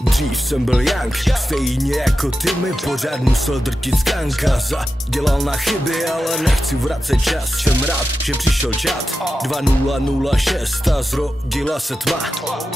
Dřív jsem byl Young, stejně jako ty mi pořád musel drtit skanka Dělal na chyby, ale nechci vracet čas. Jsem rád, že přišel čat. 2006 a zrodila se tma.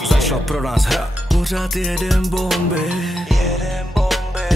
Začala pro nás hra. Pořád jedem bomby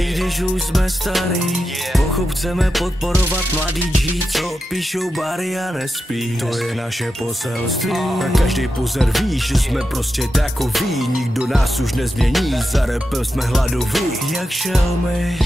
i když už jsme starý Pochop chceme podporovat mladý G Co píšou bary a nespí. To je naše poselství. A. Každý pozor ví, že jsme prostě takový Nikdo nás už nezmění. Za repem jsme hladoví. Jak šelmy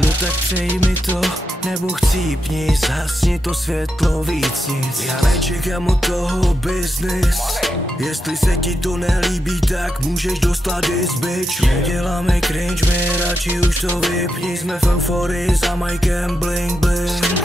No tak přeji mi to, nebo chcípni Zhasni to světlo víc nic. Já nečekám od toho business. Jestli se ti to nelíbí, tak můžeš dostat dis bitch Neděláme cringe, my radši už to vypni. Jsme v euforii za Mikem bling bling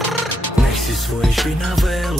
Nech si svoje špinavé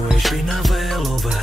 Svoje špinavé lové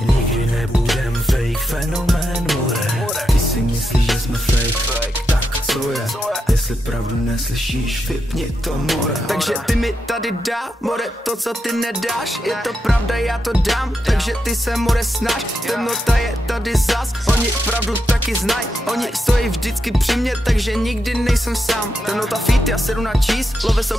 Nikdy nebudem fake fenomén more. Ty si myslíš, že jsme fake, tak co je? Jestli pravdu neslyšíš, vypni to mora Takže ty mi tady dá, more, to co ty nedáš. Je to pravda, já to dám, takže ty se more snaž. Temnota je tady zas, oni pravdu taky znají. Oni stojí vždycky při mě, takže nikdy nejsem sám. Temnota feet, já sedu na cheese, love jsou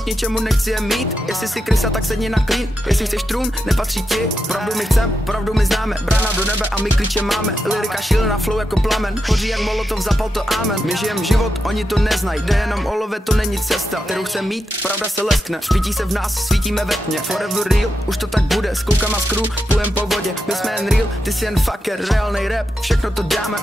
k ničemu nechci je mít. Jestli si krysa, tak sedni na klín, jestli chceš trůn, nepatří ti. Pravdu my chcem, pravdu my známe, brána do nebe a my klíče máme. Lyrika šílená flow jako plamen, hoří jak molotov, zapal to amen My žijem život, oni to neznají, jde jenom o love, to není cesta Kterou chcem mít, pravda se leskne, svítí se v nás, svítíme ve tmě. Forever real, už to tak bude, s klukama z crew, plujem po vodě. My jsme jen real, ty jsi jen fucker, reálnej rap, všechno to dáme.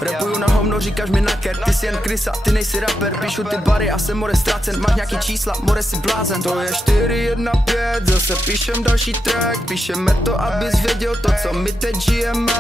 Rapuju na hovno, říkáš mi naker, ty jsi jen krysa, ty nejsi rapper. Píšu ty bary a jsem more ztracen, máš nějaký čísla, more si blázen. To je 4, 1, 5, zase píšem další track. Píšeme to, abys věděl to, co my teď žijeme.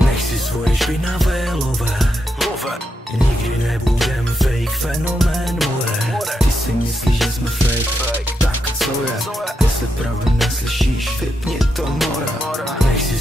Nech si svoje špinavé lové Nikdy nebudem fake fenomén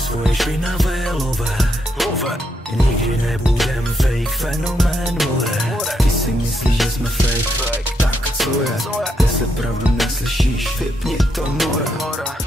svoje švinavé love Love Nikdy nebudem fake fenomén more Ty si myslíš, že jsme fake. Tak co je? Jestli pravdu neslyšíš, vypni to more.